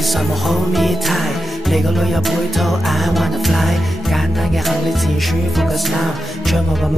kiss I'ma hold me tight 내 걸로 옆부터 I wanna fly. 간단하게 할래 focus now. 전부만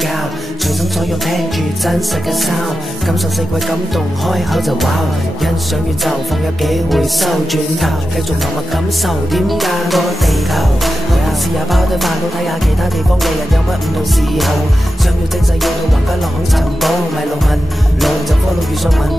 sound 감성 wow nhân sáng như cái hành lòng chẳng có lúc gì trong mình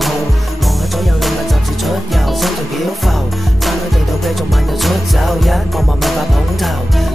左右另物就自出游，心情漂浮，翻开地图继续漫游出走，一望望萬發捧头，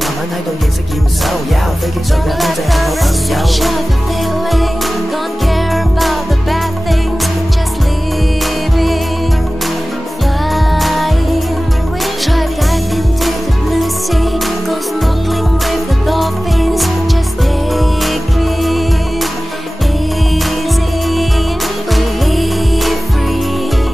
慢慢睇到認識驗手，有飞机上嘅空姐係我朋友。